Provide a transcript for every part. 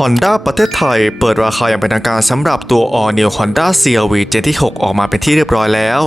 Honda ประเทศไทย เปิดราคาอย่างเป็นทางการสำหรับตัว All New Honda CRV Gen ที่ 6 ออกมาเป็นที่เรียบร้อยแล้ว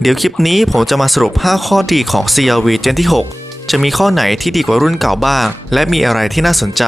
เดี๋ยวคลิปนี้ผมจะมาสรุป 5 ข้อดีของ CRV Gen ที่ 6 จะมีข้อไหนที่ดีกว่ารุ่นเก่าบ้าง และมีอะไรที่น่าสนใจ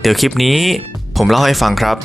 เดี๋ยวคลิปนี้ผมเล่าให้ฟังครับ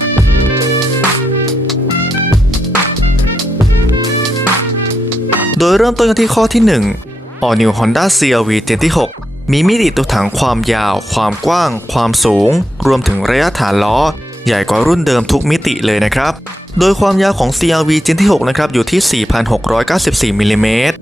โดยเริ่มต้นกันที่ข้อที่ 1 All New Honda CRV Gen ที่ 6 มีมิติตัวถังความยาว ความกว้าง ความสูง รวมถึงระยะฐานล้อ ใหญ่กว่ารุ่นเดิมทุกมิติเลยนะครับ โดยความยาวของ CRV Gen ที่ 6 นะครับ อยู่ที่ 4,694มิลลิเมตร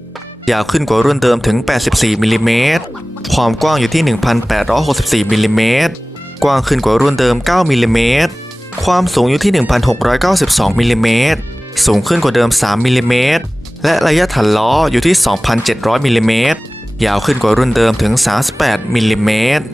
ยาวขึ้นกว่ารุ่นเดิมถึง 84มิลลิเมตรความกว้างอยู่ที่ 1,864มิลลิเมตรกว้างขึ้นกว่ารุ่นเดิม 9มิลลิเมตรความสูงอยู่ที่ 1,692มิลลิเมตรสูงขึ้นกว่าเดิม 3มิลลิเมตรและระยะฐานล้ออยู่ที่ 2,700มิลลิเมตร ยาวขึ้นกว่ารุ่นเดิมถึง 38มิลลิเมตร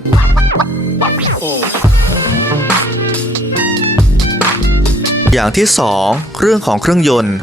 อย่างที่ 2 เรื่องของเครื่องยนต์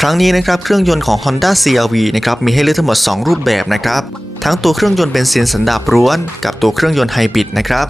ครั้งนี้นะครับเครื่องยนต์ของ Honda CRV นะครับมีให้เลือกทั้งหมด 2 รูปแบบนะครับ ทั้งตัวเครื่องยนต์เบนซินสันดาปร้วน กับตัวเครื่องยนต์ไฮบริดนะครับ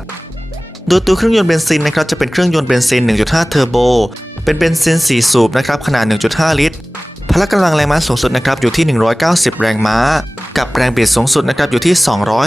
โดยตัวเครื่องยนต์เบนซินนะครับจะเป็นเครื่องยนต์เบนซิน 1.5 เทอร์โบ เป็นเบนซิน 4 สูบนะครับขนาด 1.5 ลิตร พละกำลังแรงม้าสูงสุดนะครับอยู่ที่ 190 แรงม้า กับแรงบิดสูงสุดนะครับอยู่ที่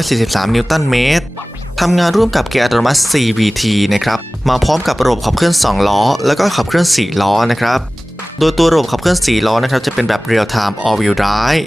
243 นิวตันเมตรทำงานร่วมกับเกียร์อัตโนมัติ CVT นะครับมาพร้อมกับระบบขับเคลื่อน 2 ล้อ แล้วก็ขับเคลื่อน 4 ล้อนะครับโดยตัวระบบขับเคลื่อน 4 ล้อนะครับจะเป็นแบบ Real Time All Wheel Drive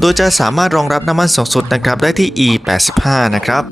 โดยจะสามารถรองรับน้ำมันสูงสุดนะครับได้ที่ E85 นะครับ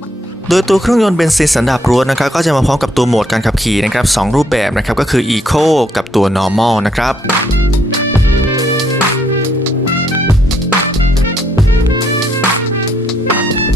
โดยตัวเครื่องยนต์เบนซินสันดาปรั้วนะครับก็จะมาพร้อมกับตัวโหมดการขับขี่นะครับสองรูปแบบนะครับก็คือ Eco กับตัว Normal นะครับ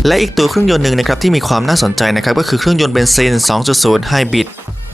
และอีกตัวเครื่องยนต์หนึ่งนะครับที่มีความน่าสนใจนะครับก็คือเครื่องยนต์เบนซิน 2.0 Hybrid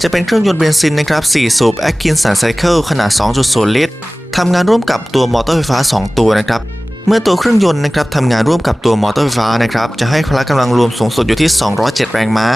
จะเป็นเครื่องยนต์เบนซินนะครับ 4 สูบ Atkinson Cycle ขนาด 2.0 ลิตรทำงานร่วมกับตัวมอเตอร์ไฟฟ้า 2 ตัวนะครับ เมื่อตัวเครื่องยนต์นะครับทำงานร่วมกับตัวมอเตอร์ไฟฟ้านะครับจะให้พละกำลังรวมสูงสุดอยู่ที่ 207 แรงม้า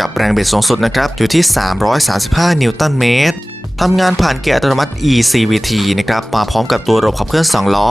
กับแรงบิดสูงสุดนะครับอยู่ที่ 335 นิวตันเมตรทำงานผ่านเกียร์อัตโนมัติ eCVT นะครับมาพร้อมกับตัวระบบขับเคลื่อน 2 ล้อ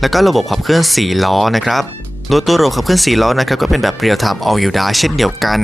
แล้วก็ระบบขับเคลื่อน 4 ล้อนะครับ โดยตัวรขับเคลื่อน4ล้อนะครับก็เป็นแบบ Real Time All Wheel Drive เช่นเดียวกัน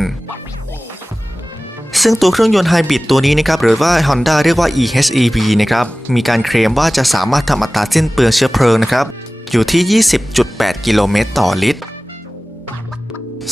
ซึ่งตัวเครื่องยนต์ไฮบริดตัวนี้นะครับหรือว่า Honda เรียกว่า eHEV นะครับมีการเคลมว่าจะสามารถทำอัตราสิ้นเปลืองเชื้อเพลิงนะครับอยู่ที่ 20.8 กิโลเมตรต่อลิตร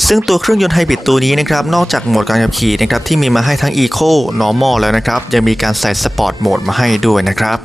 ซึ่งตัวเครื่องยนต์ไฮบริดตัวนี้นะครับนอกจากโหมดการขับขี่นะครับที่มีมาให้ทั้ง Eco Normal แล้วนะครับยังมีการใส่ Sport Mode มาให้ด้วยนะครับ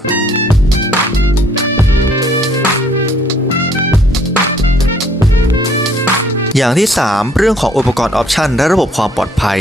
อย่างที่ 3 เรื่องของอุปกรณ์ออปชันและระบบความปลอดภัย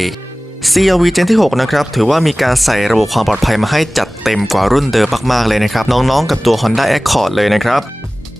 CRV Gen ที่ 6 นะครับ ถือว่ามีการใส่ระบบความปลอดภัยมาให้จัดเต็มกว่ารุ่นเดิมมากๆเลยนะครับ น้องๆ กับตัว Honda Accord เลยนะครับ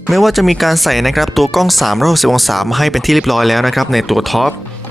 ไม่ว่าจะมีการใส่นะครับตัวกล้อง360องศามาให้เป็นที่เรียบร้อยแล้วนะครับในตัวท็อป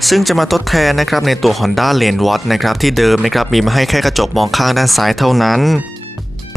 ซึ่งจะมาทดแทนนะครับในตัว Honda Lane Watch นะครับที่เดิมนะครับมีมาให้แค่กระจกมองข้างด้านซ้ายเท่านั้น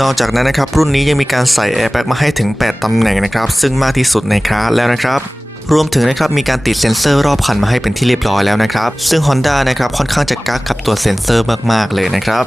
นอกจากนั้นนะครับรุ่นนี้ยังมีการใส่ Airbag มาให้ถึง 8 ตำแหน่งนะครับซึ่งมากที่สุดในคลาสแล้วนะครับ รวมถึงนะครับมีการติดเซ็นเซอร์รอบคันมาให้เป็นที่เรียบร้อยแล้วนะครับ ซึ่ง Honda นะครับค่อนข้างจะกักกับตัวเซ็นเซอร์มากๆเลยนะครับ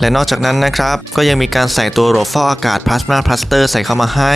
และนอกจากนั้นนะครับก็ยังมีการใส่ตัวโรฟออากาศ Plasma Plaster ใส่เข้ามาให้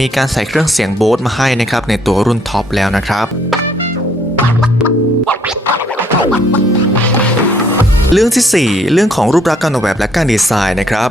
มีการใส่เครื่องเสียงโบสมาให้นะครับในตัวรุ่นท็อปแล้วนะครับเรื่องที่ 4 เรื่องของรูปลักษณ์การออกแบบและการดีไซน์นะครับ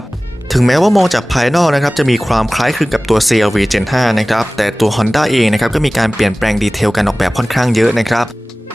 ถึงแม้ว่ามองจากภายนอกนะครับจะมีความคล้ายคลึงกับตัว CRV Gen 5 นะครับ แต่ตัว Honda เองนะครับก็มีการเปลี่ยนแปลงดีเทลการออกแบบค่อนข้างเยอะนะครับ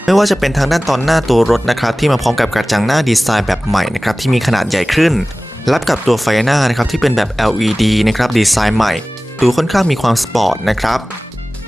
ไม่ว่าจะเป็นทางด้านตอนหน้าตัวรถนะครับที่มาพร้อมกับกระจังหน้าดีไซน์แบบใหม่นะครับที่มีขนาดใหญ่ขึ้น รับกับตัวไฟหน้านะครับที่เป็นแบบ LED นะครับดีไซน์ใหม่ ดูค่อนข้างมีความสปอร์ตนะครับ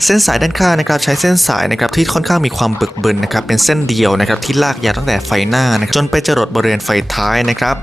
เส้นสายด้านข้างนะครับใช้เส้นสายนะครับที่ค่อนข้างมีความบึกบึนนะครับเป็นเส้นเดียวนะครับที่ลากยาวตั้งแต่ไฟหน้านะจนไปจรดบริเวณไฟท้ายนะครับ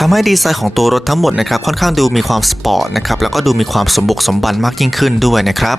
ทำให้ดีไซน์ของตัวรถทั้งหมดนะครับค่อนข้างดูมีความสปอร์ตนะครับแล้วก็ดูมีความสมบุกสมบันมากยิ่งขึ้นด้วยนะครับ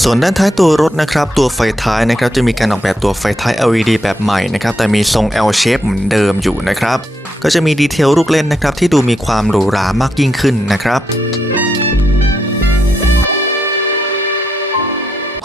ส่วนด้านท้ายตัวรถนะครับตัวไฟท้ายนะครับจะมีการออกแบบตัวไฟท้าย LED แบบใหม่นะครับแต่มีทรง L shape เหมือนเดิมอยู่นะครับ ก็จะมีดีเทลลูกเล่นนะครับที่ดูมีความหรูหรามากยิ่งขึ้นนะครับ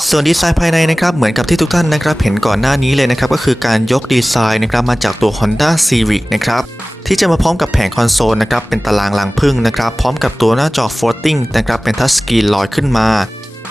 ส่วนดีไซน์ภายในนะครับเหมือนกับที่ทุกท่านนะครับเห็นก่อนหน้านี้เลยนะครับก็คือการยกดีไซน์นะครับมาจากตัว Honda Civic นะครับที่จะมาพร้อมกับแผงคอนโซลนะครับเป็นตารางรังผึ้งนะครับพร้อมกับตัวหน้าจอ floating นะครับเป็นทัชสกรีนลอยขึ้นมา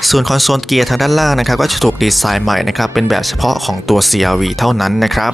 ส่วนคอนโซลเกียร์ทางด้านล่างนะครับก็จะถูกดีไซน์ใหม่นะครับเป็นแบบเฉพาะของตัว CRV เท่านั้นนะครับ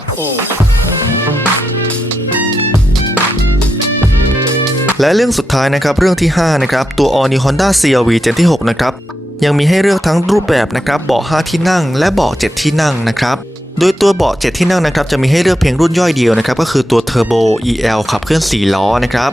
และเรื่องสุดท้ายนะครับเรื่องที่5นะครับตัว All New Honda CRV Gen ที่6นะครับ ยังมีให้เลือกทั้งรูปแบบนะครับเบาะ 5 ที่นั่ง และเบาะ 7 ที่นั่งนะครับโดยตัวเบาะ 7 ที่นั่งนะครับจะมีให้เลือกเพียงรุ่นย่อยเดียวนะครับก็คือตัว Turbo EL ขับเคลื่อน 4 ล้อนะครับ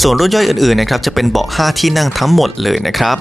ส่วนรุ่นย่อยอื่นๆนะครับจะเป็นเบาะ 5 ที่นั่งทั้งหมดเลยนะครับ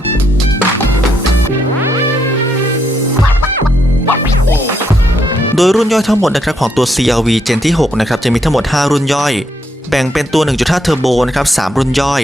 โดยรุ่นย่อยทั้งหมดนะครับของตัว CRV Gen ที่ 6 นะครับจะมีทั้งหมด 5 รุ่นย่อย แบ่งเป็นตัว 1.5 Turbo นะครับ 3 รุ่นย่อย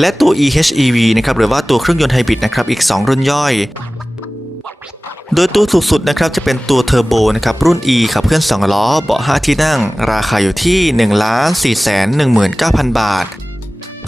และตัว EHEV นะครับหรือว่าตัวเครื่องยนต์ไฮบริดนะครับอีก 2 รุ่นย่อย โดยตัวถูกสุดนะครับจะเป็นตัวเทอร์โบนะครับรุ่น E ขับเคลื่อน 2 ล้อ เบาะ 5 ที่นั่ง ราคาอยู่ที่ 1 4 1 9 0 0 0 บาท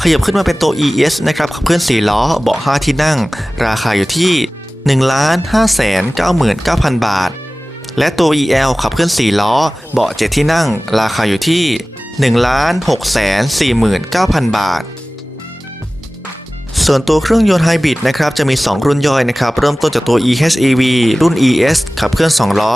ขยับขึ้นมาเป็นตัว ES นะครับขับเคลื่อน 4 ล้อ เบาะ 5 ที่นั่ง ราคาอยู่ที่ 1 5 9 9 0 0 0 บาท และตัว EL ขับเคลื่อน 4 ล้อ เบาะ 7 ที่นั่ง ราคาอยู่ที่ 1 6 4 9 0 0 0 บาท ส่วนตัวเครื่องยนต์ไฮบริดนะครับจะมี 2 รุ่นย่อยนะครับ เริ่มต้นจากตัว EHEV รุ่น ES ขับเคลื่อน 2 ล้อ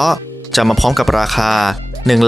จะมาพร้อมกับราคา 1 5 8 9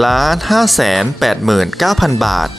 0 0 0 บาท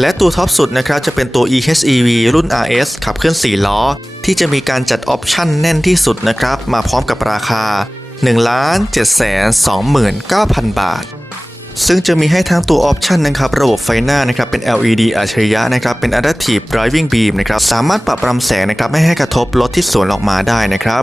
และตัวท็อปสุดนะครับจะเป็นตัว EHEV รุ่น RS ขับเคลื่อน 4 ล้อ ที่จะมีการจัดออปชั่นแน่นที่สุดนะครับ มาพร้อมกับราคา 1 7 2 9 0 0 0 บาท ซึ่งจะมีให้ทั้งตัวออปชันนะครับระบบไฟหน้านะครับเป็น LED อัจฉริยะนะครับเป็น Adaptive Driving Beam นะครับสามารถปรับรำแสงนะครับไม่ให้กระทบรถที่สวนออกมาได้นะครับ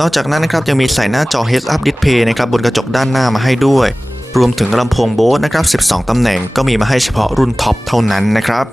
นอกจากนั้นนะครับยังมีใส่หน้าจอ Heads Up Display นะครับบนกระจกด้านหน้ามาให้ด้วย รวมถึงลำโพงโบสนะครับ 12 ตำแหน่งก็มีมาให้เฉพาะรุ่นท็อปเท่านั้นนะครับ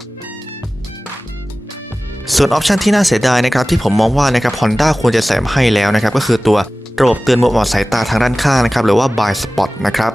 ส่วนออปชันที่น่าเสียดายนะครับที่ผมมองว่านะครับ Honda ควรจะใส่มาให้แล้วนะครับ ก็คือตัวระบบเตือนหมวดสายตาทางด้านข้างนะครับ หรือว่า Blind Spot นะครับ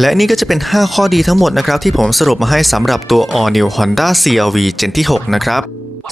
และนี่ก็จะเป็น 5 ข้อดีทั้งหมดนะครับที่ผมสรุปมาให้สำหรับตัว All New Honda CRV Gen ที่ 6 นะครับ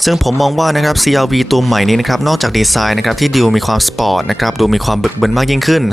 ซึ่งผมมองว่านะครับ CRV ตัวใหม่นี้นะครับนอกจากดีไซน์นะครับที่ดูมีความสปอร์ตนะครับดูมีความบึกบึนมากยิ่งขึ้น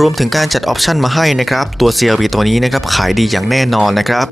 รวมถึงการจัดออปชันมาให้นะครับตัว CRV ตัวนี้นะครับขายดีอย่างแน่นอนนะครับ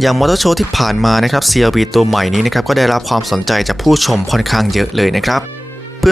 อย่างมอเตอร์โชว์ที่ผ่านมานะครับ CRV ตัวใหม่นี้นะครับก็ได้รับความสนใจจากผู้ชมค่อนข้างเยอะเลยนะครับ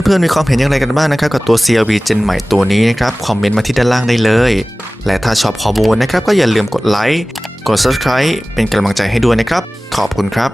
เพื่อนๆมีความเห็นอย่างไรกันบ้างนะครับกับตัว CRV Gen ใหม่ตัวนี้นะครับคอมเมนต์มาที่ด้านล่างได้เลย และถ้าชอบข้อมูลนะครับก็อย่าลืมกดไลค์กด subscribe เป็นกำลังใจให้ด้วยนะครับ ขอบคุณครับ